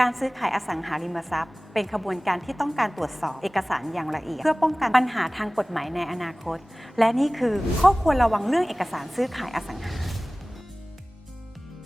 การซื้อขายอสังหาริมทรัพย์ เป็นขบวนการที่ต้องการตรวจสอบเอกสารอย่างละเอียด เพื่อป้องกันปัญหาทางกฎหมายในอนาคต และนี่คือข้อควรระวังเรื่องเอกสารซื้อขายอสังหา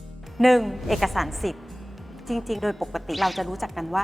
1. เอกสารสิทธิ์ จริง ๆ โดยปกติเราจะรู้จักกันว่า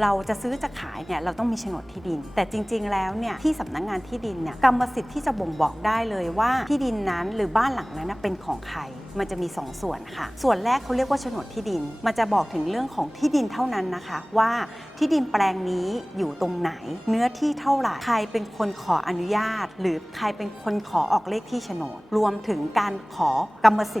เราจะซื้อจะขายเนี่ยเราต้องมีโฉนดที่ดิน แต่จริง ๆ แล้วเนี่ยที่สำนักงานที่ดินเนี่ยกรรมสิทธิ์ที่จะบ่งบอกได้เลยว่าที่ดินนั้นหรือบ้านหลังนั้นเป็นของใครมันจะมี 2 ส่วนค่ะ ส่วนแรกเขาเรียกว่าโฉนดที่ดิน มันจะบอกถึงเรื่องของที่ดินเท่านั้นนะคะ ว่าที่ดินแปลงนี้อยู่ตรงไหน เนื้อที่เท่าไหร่ใครเป็นคนขออนุญาต หรือใครเป็นคนขอออกเลขที่โฉนด รวมถึงการขอกรรมสิ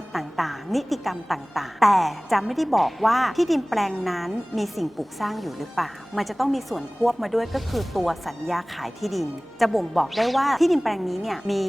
ทธิ์ต่างๆ นิติกรรมต่างๆ แต่จะไม่ได้บอกว่าที่ดินแปลงนั้นมีสิ่งปลูกสร้างอยู่หรือเปล่ามันจะต้องมีส่วนควบมาด้วยก็คือตัวสัญญาขายที่ดิน จะบ่งบอกได้ว่าที่ดินแปลงนี้เนี่ยมี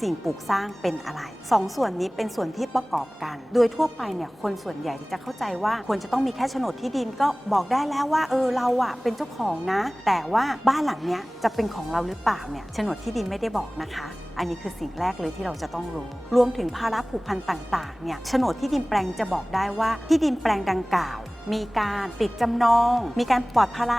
สิ่งปลูกสร้างเป็นอะไรสองส่วนนี้เป็นส่วนที่ประกอบกัน โดยทั่วไปเนี่ยคนส่วนใหญ่จะเข้าใจว่าควรจะต้องมีแค่โฉนดที่ดินก็บอกได้แล้วว่าเออเราอะเป็นเจ้าของนะ แต่ว่าบ้านหลังเนี้ยจะเป็นของเราหรือเปล่าเนี่ยโฉนดที่ดินไม่ได้บอกนะคะ อันนี้คือสิ่งแรกเลยที่เราจะต้องรู้ รวมถึงภาระผูกพันต่างๆเนี่ยโฉนดที่ดินแปลงจะบอกได้ว่าที่ดินแปลงดังกล่าว มีการติดจำนอง มีการปลอดภาระ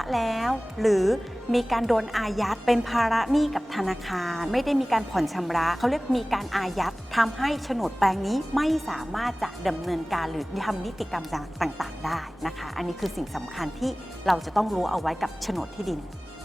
แล้ว หรือมีการโดนอายัดเป็นภาระหนี้กับธนาคาร ไม่ได้มีการผ่อนชำระ เขาเรียกมีการอายัดทำให้โฉนดแปลงนี้ไม่สามารถจะดำเนินการหรือทำนิติกรรมต่างๆ ได้นะคะ อันนี้คือสิ่งสำคัญที่เราจะต้องรู้เอาไว้กับโฉนดที่ดิน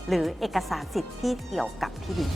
หรือเอกสารสิทธิ์ที่เกี่ยวกับที่ดิน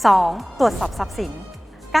2. ตรวจสอบทรัพย์สิน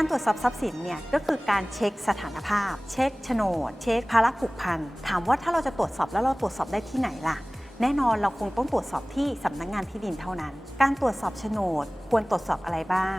การตรวจสอบทรัพย์สินเนี่ยก็คือการเช็คสถานภาพ เช็คโฉนด เช็คภาระผูกพัน ถามว่าถ้าเราจะตรวจสอบแล้วเราตรวจสอบได้ที่ไหนล่ะ แน่นอนเราคงต้องตรวจสอบที่สำนักงานที่ดินเท่านั้น การตรวจสอบโฉนด ควรตรวจสอบอะไรบ้าง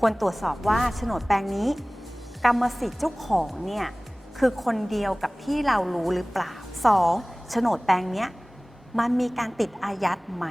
ควรตรวจสอบว่าโฉนดแปลงนี้ กรรมสิทธิ์เจ้าของเนี่ยคือคนเดียวกับที่เรารู้หรือเปล่า 2. โฉนดแปลงนี้มันมีการติดอายัดไหม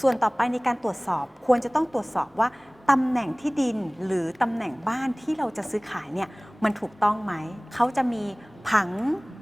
ส่วนต่อไปในการตรวจสอบควรจะต้องตรวจสอบว่า ตำแหน่งที่ดินหรือตำแหน่งบ้านที่เราจะซื้อขายเนี่ยมันถูกต้องไหม เขาจะมีผัง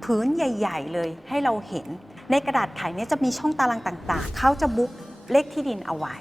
พื้นใหญ่ ๆ เลยให้เราเห็น ในกระดาษขายเนี่ยจะมีช่องตารางต่างๆ เขาจะบุ๊กเลขที่ดินเอาไว้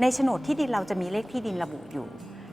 ในโฉนดที่ดินเราจะมีเลขที่ดินระบุอยู่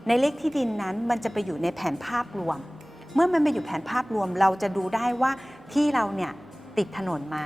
ในเลขที่ดินนั้นมันจะไปอยู่ในแผนภาพรวม เมื่อมันไปอยู่แผนภาพรวมเราจะดูได้ว่าที่เราเนี่ยติดถนนไหม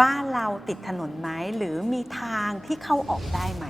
บ้านเราติดถนนไหมหรือมีทางที่เข้าออกได้ไหม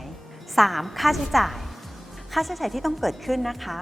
3. ค่าใช้จ่าย ค่าใช้จ่ายที่ต้องเกิดขึ้นนะคะ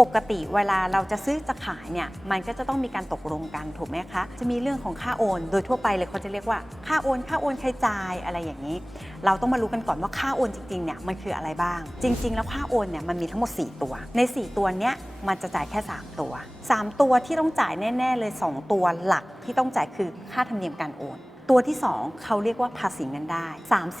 ปกติเวลาเราจะซื้อจะขายเนี่ยมันก็จะต้องมีการตกลงกันถูกไหมคะ จะมีเรื่องของค่าโอน โดยทั่วไปเลยเขาจะเรียกว่าค่าโอน ค่าโอนใช้จ่ายอะไรอย่างนี้ เราต้องมารู้กันก่อนว่าค่าโอนจริงๆเนี่ยมันคืออะไรบ้าง จริง ๆ แล้วค่าโอนเนี่ยมันมีทั้งหมด 4 ตัว ใน 4 ตัวเนี้ยมันจะจ่ายแค่ 3 ตัว 3 ตัวที่ต้องจ่ายแน่ๆเลย 2 ตัวหลักที่ต้องจ่ายคือค่าธรรมเนียมการโอน ตัวที่ 2เขาเรียกว่าภาษีเงินได้ 3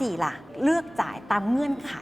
4ล่ะ เลือกจ่ายตามเงื่อนไข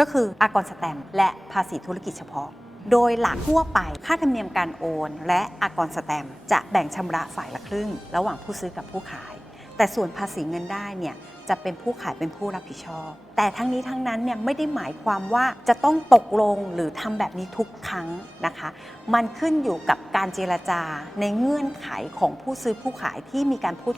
ก็คืออากรสแตมและภาษีธุรกิจเฉพาะ โดยหลักทั่วไปค่าธรรมเนียมการโอน และอากรสแตมจะแบ่งชำระฝ่ายละครึ่ง ระหว่างผู้ซื้อกับผู้ขาย แต่ส่วนภาษีเงินได้เนี่ยจะเป็นผู้ขายเป็นผู้รับผิดชอบ แต่ทั้งนี้ทั้งนั้นเนี่ยไม่ได้หมายความว่าจะต้องตกลงหรือทำแบบนี้ทุกครั้งนะคะ มันขึ้นอยู่กับการเจรจาในเงื่อนไขของผู้ซื้อผู้ขายที่มีการพูด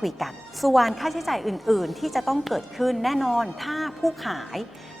คุยกัน ส่วนค่าใช้จ่ายอื่น ๆ ที่จะต้องเกิดขึ้นแน่นอนถ้าผู้ขาย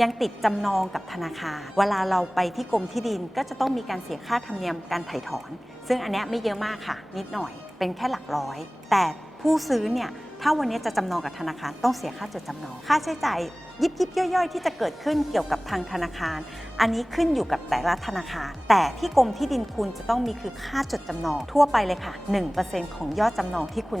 ยังติดจำนองกับธนาคาร เวลาเราไปที่กรมที่ดินก็จะต้องมีการเสียค่าธรรมเนียมการถ่ายถอน ซึ่งอันนี้ไม่เยอะมากค่ะ นิดหน่อยเป็นแค่หลักร้อย แต่ผู้ซื้อเนี่ย ถ้าวันนี้จะจำนองกับธนาคารต้องเสียค่าจดจำนอง ค่าใช้จ่ายยิบยิบย่อยๆ ที่จะเกิดขึ้นเกี่ยวกับทางธนาคาร อันนี้ขึ้นอยู่กับแต่ละธนาคาร แต่ที่กรมที่ดินคุณจะต้องมีคือค่าจดจำนองทั่วไปเลยค่ะ 1%ของยอดจำนองที่คุณ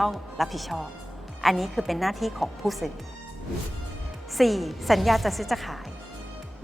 ต้องรับผิดชอบ อันนี้คือเป็นหน้าที่ของผู้ซื้อ 4. สัญญาจะซื้อจะขาย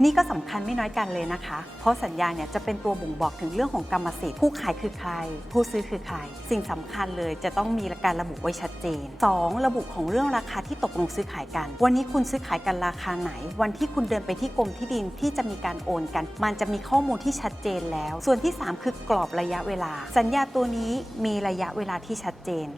นี่ก็สำคัญไม่น้อยกันเลยนะคะ เพราะสัญญาเนี่ยจะเป็นตัวบ่งบอกถึงเรื่องของกรรมสิทธิ์ผู้ขายคือใคร ผู้ซื้อคือใคร สิ่งสำคัญเลยจะต้องมีการระบุไว้ชัดเจน 2. ระบุของเรื่องราคาที่ตกลงซื้อขายกัน วันนี้คุณซื้อขายกันราคาไหน วันที่คุณเดินไปที่กรมที่ดินที่จะมีการโอนกัน มันจะมีข้อมูลที่ชัดเจนแล้ว ส่วนที่ 3 คือกรอบระยะเวลา สัญญาตัวนี้มีระยะเวลาที่ชัดเจน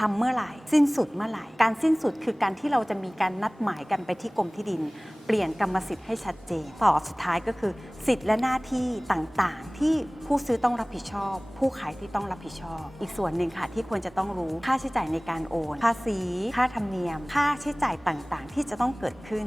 ทำเมื่อไหร่ สิ้นสุดเมื่อไหร่ การสิ้นสุดคือการที่เราจะมีการนัดหมายกันไปที่กรมที่ดิน เปลี่ยนกรรมสิทธิ์ให้ชัดเจนต่อสุดท้ายก็คือ สิทธิ์และหน้าที่ต่างๆ ที่ผู้ซื้อต้องรับผิดชอบ ผู้ขายที่ต้องรับผิดชอบ อีกส่วนหนึ่งค่ะที่ควรจะต้องรู้ค่าใช้จ่ายในการโอน ภาษี ค่าธรรมเนียม ค่าใช้จ่ายต่างๆ ที่จะต้องเกิดขึ้น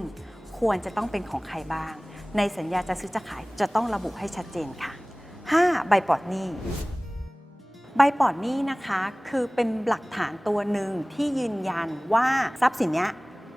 ควรจะต้องเป็นของใครบ้าง ในสัญญาจะซื้อจะขายจะต้องระบุให้ชัดเจนค่ะ 5. ใบปลอดหนี้ใบปลอดหนี้นะคะคือเป็นหลักฐานตัวหนึ่งที่ยืนยันว่าทรัพย์สินเนี้ย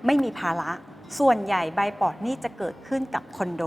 ไม่มีภาระ ส่วนใหญ่ใบปลอดหนี้จะเกิดขึ้นกับคอนโด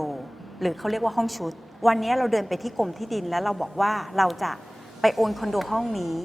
หรือเขาเรียกว่าห้องชุด วันนี้เราเดินไปที่กรมที่ดินแล้วเราบอกว่าเราจะไปโอนคอนโดห้องนี้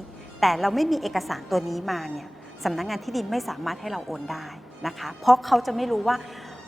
แต่เราไม่มีเอกสารตัวนี้มาเนี่ยสำนักงานที่ดินไม่สามารถให้เราโอนได้นะคะ เพราะเขาจะไม่รู้ว่า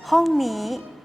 ห้องนี้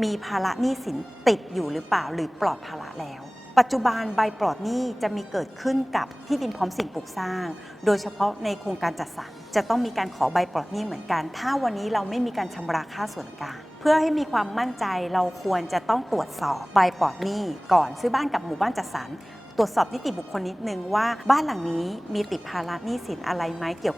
มีภาระหนี้สินติดอยู่หรือเปล่าหรือปลอดภาระแล้ว ปัจจุบันใบปลอดหนี้จะมีเกิดขึ้นกับที่ดินพร้อมสิ่งปลูกสร้าง โดยเฉพาะในโครงการจัดสรร จะต้องมีการขอใบปลอดหนี้เหมือนกัน ถ้าวันนี้เราไม่มีการชำระค่าส่วนกลางเพื่อให้มีความมั่นใจเราควรจะต้องตรวจสอบใบปลอดหนี้ก่อนซื้อบ้านกับหมู่บ้านจัดสรรตรวจสอบนิติบุคคลนิดนึงว่าบ้านหลังนี้มีติดภาระหนี้สินอะไรไหมเกี่ยว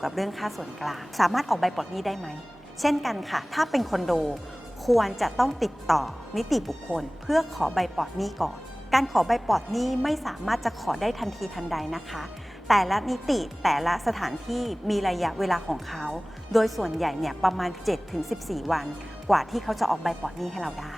กับเรื่องค่าส่วนกลางสามารถออกใบปลดหนี้ได้ไหมเช่นกันค่ะ ถ้าเป็นคอนโดควรจะต้องติดต่อนิติบุคคล เพื่อขอใบปลอดหนี้ก่อน การขอใบปลอดหนี้ไม่สามารถจะขอได้ทันทีทันใดนะคะ แต่ละนิติแต่ละสถานที่มีระยะเวลาของเขา โดยส่วนใหญ่เนี่ยประมาณ 7-14 วัน กว่าที่เขาจะออกใบปลอดหนี้ให้เราได้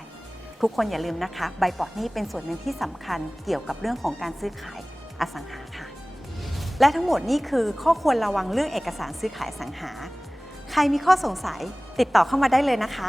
ทุกคนอย่าลืมนะคะ ใบปลอดหนี้เป็นส่วนหนึ่งที่สำคัญเกี่ยวกับเรื่องของการซื้อขายอสังหาค่ะ และทั้งหมดนี่คือข้อควรระวังเรื่องเอกสารซื้อขายอสังหา ใครมีข้อสงสัยติดต่อเข้ามาได้เลยนะคะ